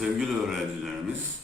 Sevgili öğrencilerimiz,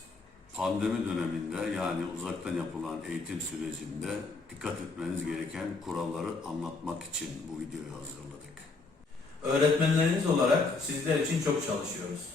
pandemi döneminde yani uzaktan yapılan eğitim sürecinde dikkat etmeniz gereken kuralları anlatmak için bu videoyu hazırladık. Öğretmenleriniz olarak sizler için çok çalışıyoruz.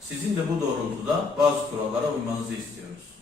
Sizin de bu doğrultuda bazı kurallara uymanızı istiyoruz.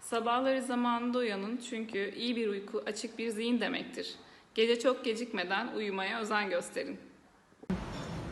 Sabahları zamanında uyanın çünkü iyi bir uyku açık bir zihin demektir. Gece çok gecikmeden uyumaya özen gösterin.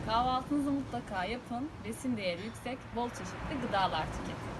Kahvaltınızı mutlaka yapın. Besin değeri yüksek, bol çeşitli gıdalar tüketin.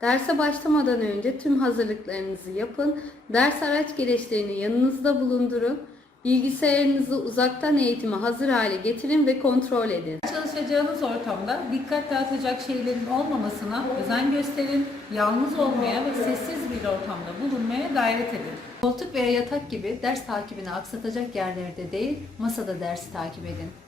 Derse başlamadan önce tüm hazırlıklarınızı yapın. Ders araç gereçlerini yanınızda bulundurun. Bilgisayarınızı uzaktan eğitime hazır hale getirin ve kontrol edin. Çalışacağınız ortamda dikkat dağıtacak şeylerin olmamasına özen gösterin, yalnız olmaya ve sessiz bir ortamda bulunmaya gayret edin. Koltuk veya yatak gibi ders takibini aksatacak yerlerde değil, masada dersi takip edin.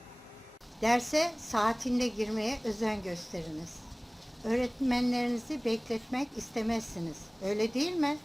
Derse saatinde girmeye özen gösteriniz. Öğretmenlerinizi bekletmek istemezsiniz. Öyle değil mi?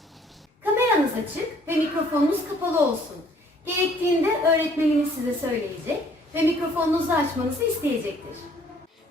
Kameranız açık ve mikrofonunuz kapalı olsun. Gerektiğinde öğretmeniniz size söyleyecek ve mikrofonunuzu açmanızı isteyecektir.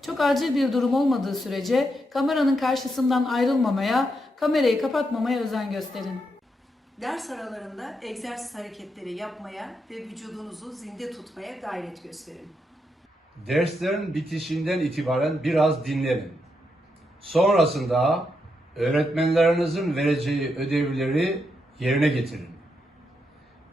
Çok acil bir durum olmadığı sürece kameranın karşısından ayrılmamaya, kamerayı kapatmamaya özen gösterin. Ders aralarında egzersiz hareketleri yapmaya ve vücudunuzu zinde tutmaya gayret gösterin. Derslerin bitişinden itibaren biraz dinlenin. Sonrasında öğretmenlerinizin vereceği ödevleri yerine getirin.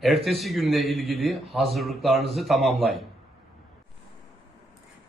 Ertesi günle ilgili hazırlıklarınızı tamamlayın.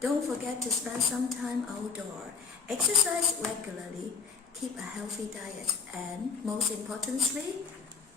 Don't forget to spend some time outdoor. Exercise regularly, keep a healthy diet, and most importantly,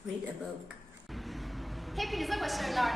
read a book. Hepinize başarılar.